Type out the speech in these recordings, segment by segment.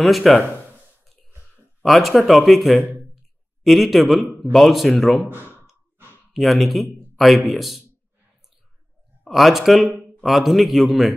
नमस्कार। आज का टॉपिक है इरिटेबल बाउल सिंड्रोम यानी कि आईबीएस आजकल आधुनिक युग में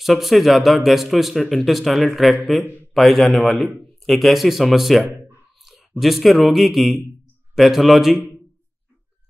सबसे ज़्यादा गैस्ट्रो इंटेस्टाइनल ट्रैक पे पाई जाने वाली एक ऐसी समस्या, जिसके रोगी की पैथोलॉजी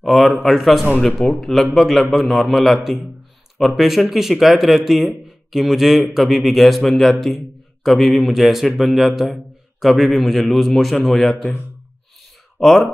और अल्ट्रासाउंड रिपोर्ट लगभग लगभग नॉर्मल आती है और पेशेंट की शिकायत रहती है कि मुझे कभी भी गैस बन जाती है। कभी भी मुझे एसिड बन जाता है, कभी भी मुझे लूज मोशन हो जाते हैं। और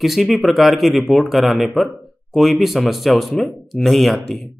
किसी भी प्रकार की रिपोर्ट कराने पर कोई भी समस्या उसमें नहीं आती है।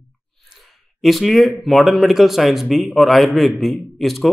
इसलिए मॉडर्न मेडिकल साइंस भी और आयुर्वेद भी इसको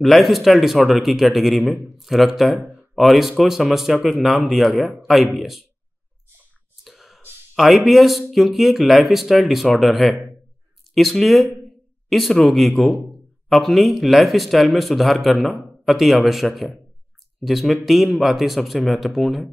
लाइफ स्टाइल डिसऑर्डर की कैटेगरी में रखता है और इसको समस्या को एक नाम दिया गया आईबीएस आईबीएस क्योंकि एक लाइफ स्टाइल डिसऑर्डर है, इसलिए इस रोगी को अपनी लाइफ स्टाइल में सुधार करना अति आवश्यक है, जिसमें तीन बातें सबसे महत्वपूर्ण हैं।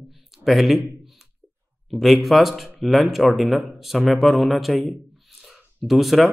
पहली ब्रेकफास्ट लंच और डिनर समय पर होना चाहिए। दूसरा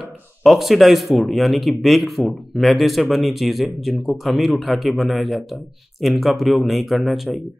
ऑक्सीडाइज फ़ूड यानी कि बेक्ड फ़ूड मैदे से बनी चीज़ें जिनको खमीर उठा के बनाया जाता है, इनका प्रयोग नहीं करना चाहिए।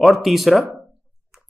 और तीसरा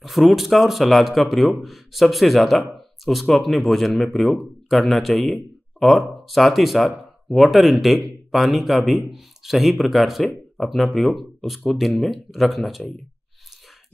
फ्रूट्स का और सलाद का प्रयोग सबसे ज़्यादा उसको अपने भोजन में प्रयोग करना चाहिए। और साथ ही साथ वाटर इनटेक पानी का भी सही प्रकार से अपना प्रयोग उसको दिन में रखना चाहिए।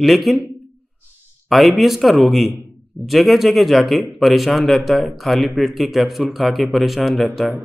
लेकिन आईबीएस का रोगी जगह जगह जाके परेशान रहता है, खाली पेट के कैप्सूल खा के परेशान रहता है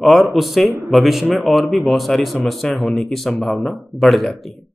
और उससे भविष्य में और भी बहुत सारी समस्याएँ होने की संभावना बढ़ जाती है।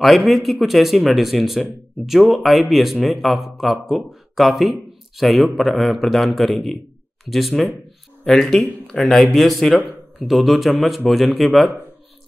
आयुर्वेद की कुछ ऐसी मेडिसिन है जो आईबीएस में आप, आपको काफ़ी सहयोग प्रदान करेंगी, जिसमें L T and I B S syrup दो दो चम्मच भोजन के बाद,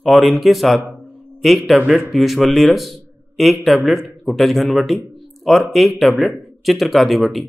और इनके साथ एक टैबलेट पीयूषवल्ली रस, एक टैबलेट कुटज घनवटी, और एक टैबलेट चित्रकादिवटी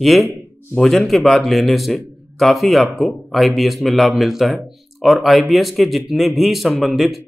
ये भोजन के बाद लेने से काफ़ी आपको आईबीएस में लाभ मिलता है, और आईबीएस के जितने भी संबंधित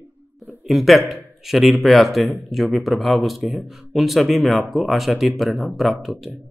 इम्पैक्ट शरीर पे आते हैं, जो भी प्रभाव उसके हैं, उन सभी में आपको आशातीत परिणाम प्राप्त होते हैं।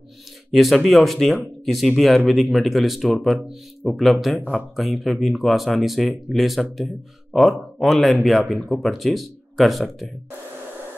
ये सभी औषधियाँ किसी भी आयुर्वेदिक मेडिकल स्टोर पर उपलब्ध हैं, आप कहीं पर भी इनको आसानी से ले सकते हैं और ऑनलाइन भी आप इनको परचेज कर सकते हैं।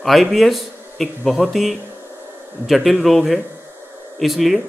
आईबीएस एक बहुत ही जटिल रोग है, इसलिए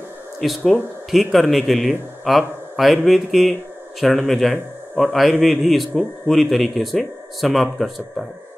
इसको ठीक करने के लिए आप आयुर्वेद के शरण में जाएँ और आयुर्वेद ही इसको पूरी तरीके से समाप्त कर सकता है।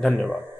धन्यवाद।